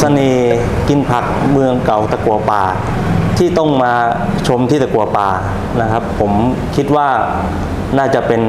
เสน่ห์กินผักเมืองเก่าตะกัวป่า ที่ต้องมาชมที่ตะกัวป่านะครับ ผมคิดว่าน่าจะเป็น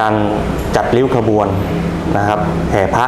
การจัดริ้วขบวนนะครับแห่พระ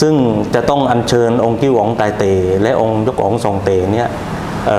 ซึ่งจะต้องอัญเชิญองค์กิ้วองไตเต และองค์ยกองทรงเตเนี่ย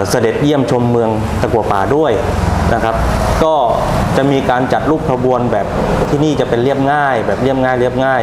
เสด็จเยี่ยมชมเมืองตะกัวป่าด้วยนะครับ ก็จะมีการจัดรูปขบวนแบบที่นี่จะเป็นเรียบง่าย แบบเรียบง่ายเรียบง่าย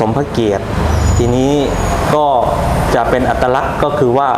สมพระเกียรติทีนี้ ก็จะเป็นอัตลักษณ์ก็คือว่า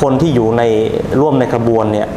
คนที่อยู่ในร่วมในขบวนเนี่ย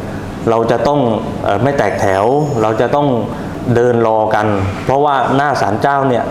เราจะต้องไม่แตกแถว เราจะต้องเดินรอกัน เพราะว่าหน้าศาลเจ้าเนี่ย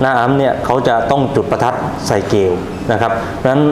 หน้าอ้ำเนี่ยเขาจะต้องจุดประทัดใส่เกลวนะครับเพราะฉะนั้น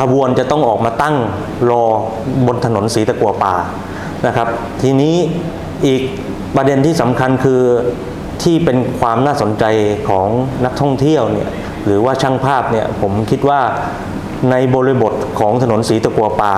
ขบวนจะต้องออกมาตั้งรอบนถนนสีตะกัวป่านะครับ ทีนี้อีกประเด็นที่สำคัญคือที่เป็นความน่าสนใจของนักท่องเที่ยวเนี่ย หรือว่าช่างภาพเนี่ยผมคิดว่าในบริบทของถนนสีตะกัวป่า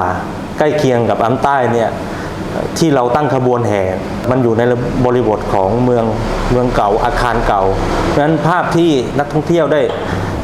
ใกล้เคียงกับอัมใต้เนี่ยที่เราตั้งขบวนแห่ มันอยู่ในบริบทของเมืองเมืองเก่าอาคารเก่าเพราะฉะนั้นภาพที่นักท่องเที่ยวได้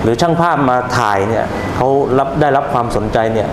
หรือช่างภาพมาถ่ายเนี่ยเขารับได้รับความสนใจเนี่ย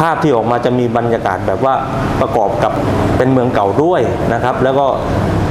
ภาพที่ออกมาจะมีบรรยากาศแบบว่าประกอบกับเป็นเมืองเก่าด้วยนะครับ แล้วก็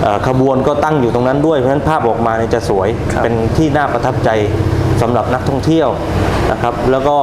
เอ่อขบวนก็ตั้งอยู่ตรงนั้นด้วยเพราะฉะนั้นภาพออกมาเนี่ยจะสวยครับเป็นที่น่าประทับใจ สำหรับนักท่องเที่ยวนะครับ แล้วก็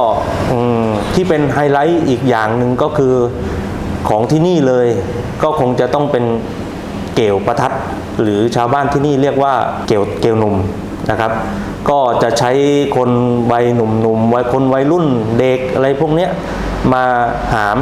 ที่เป็นไฮไลท์อีกอย่างหนึ่งก็คือของที่นี่เลยก็คงจะต้องเป็นเกลวประทัด หรือชาวบ้านที่นี่เรียกว่าเกลวเกลวหนุ่มนะครับ ก็จะใช้คนวัยหนุ่มๆวัยคนวัยรุ่นเด็กอะไรพวกนี้มาหาม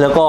แล้วก็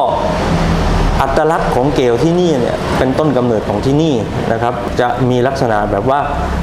อัตลักษณ์ของเกลที่นี่เนี่ยเป็นต้นกำเนิดของที่นี่นะครับ จะมีลักษณะแบบว่า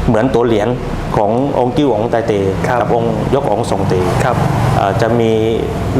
เหมือนตัวเหรียญขององค์กิ้วของไตเตครับกัองค์ยกของทรงเตครับเอ่อจะมี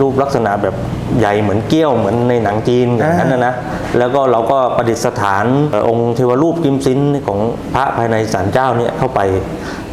รูปลักษณะแบบใหญ่เหมือนเกี้ยวเหมือนในหนังจีนอย่างนั้นนะนะแล้วก็เราก็ประดิษฐานเอ่อองค์เทวรูปกิมซินของพระภายในศาลเจ้าเนี่ยเข้าไป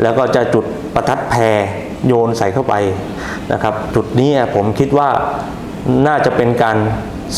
แล้วก็จะจุดประทัดแพรโยนใส่เข้าไปนะครับ จุดนี้ผมคิดว่าน่าจะเป็นการ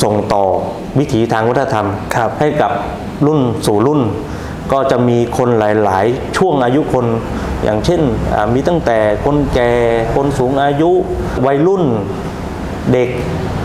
ส่งต่อวิถีทางวัฒนธรรมครับให้กับรุ่นสู่รุ่น ก็จะมีคนหลาย ๆ ช่วงอายุคนอย่างเช่นอ่ามีตั้งแต่คนแก่คนสูงอายุวัยรุ่นเด็ก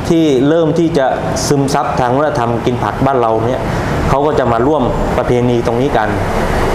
ที่เริ่มที่จะซึมซับทางวัฒนธรรมกินผักบ้านเราเนี่ยเขาก็จะมาร่วมประเพณีตรงนี้กัน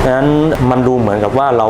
ดังนั้นมันดูเหมือนกับว่าเรา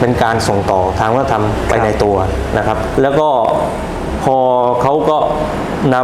เป็นการส่งต่อทางวัฒนธรรมไปในตัวนะครับ แล้วก็พอเขาก็ น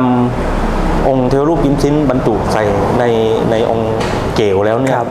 ำองค์เทวรูปกิมซินบรรจุใส่ในในองค์เกลวแล้วเนี่ยครับ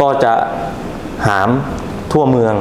ก็จะหามทั่วเมือง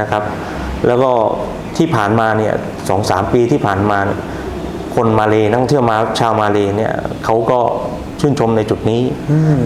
นะครับ แล้วก็ที่ผ่านมาเนี่ยสองสามปีที่ผ่านมาเนี่ยคนมาเลนักท่องเที่ยวมาชาวมาเลเนี่ยเขาก็ชื่นชมในจุดนี้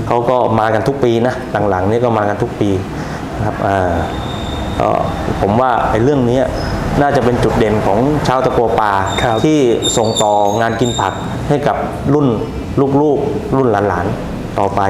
เขาก็มากันทุกปีนะหลังๆนี่ก็มากันทุกปีนะครับอ่าก็ผมว่าไอ้เรื่องนี้ น่าจะเป็นจุดเด่นของชาวตะกัวป่าครับที่ส่งต่องานกินผักให้กับรุ่นลูกๆ รุ่นหลานๆต่อไป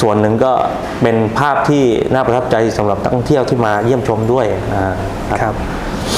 ส่วนหนึ่งก็เป็นภาพที่น่าประทับใจสำหรับนักท่องเที่ยวที่มาเยี่ยมชมด้วยอ่า ครับ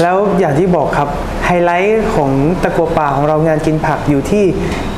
แล้วอย่างที่บอกครับไฮไลท์ของตะกัวป่าของเรางานกินผักอยู่ที่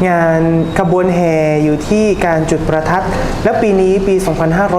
งานขบวนแห่อยู่ที่การจุดประทัด และปีนี้ปี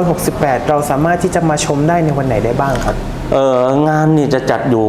2568 เราสามารถที่จะมาชมได้ในวันไหนได้บ้างครับ เอ่องานนี่จะจัดอยู่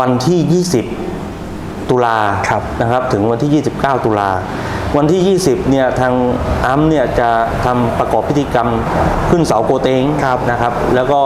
วันที่ 20 ตุลาครับนะครับ ถึงวันที่ 29 ตุลาวันที่ 20 เนี่ยทางอัมเนี่ยจะทำประกอบพิธีกรรมขึ้นเสาโกเตงนะครับ แล้วก็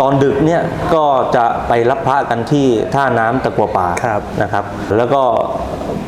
ตอนดึกเนี่ยก็จะไปรับพระกันที่ท่าน้ำตะกัวป่าครับนะครับ แล้วก็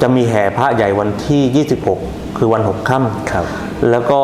จะมีแห่พระใหญ่วันที่ 26 คือวันหกค่ำครับ แล้วก็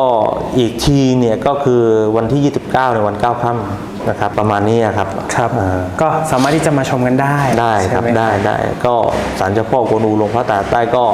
อีกทีเนี่ยก็คือวันที่ 29 ในวันเก้าค่ำนะครับ ประมาณนี้ครับครับอ่าก็สามารถที่จะมาชมกันได้ได้ครับใช่หมได้ได้ก็ศาลเจ้าพ่อกวนอูหลวงพระตาใต้ก็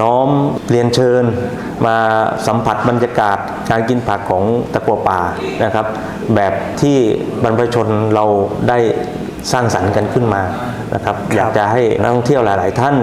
น้อมเรียนเชิญมาสัมผัสบรรยากาศการกินผักของตะกัวป่านะครับ แบบที่บรรพชนเราได้สร้างสรรค์กันขึ้นมานะครับ อยากจะให้นักท่องเที่ยวหลาย ๆ ท่าน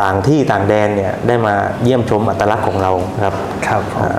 ต่างที่ต่างแดนเนี่ยได้มาเยี่ยมชมอัตลักษณ์ของเราครับ ครับผมอ่า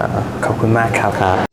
ขอบคุณมากครับครับ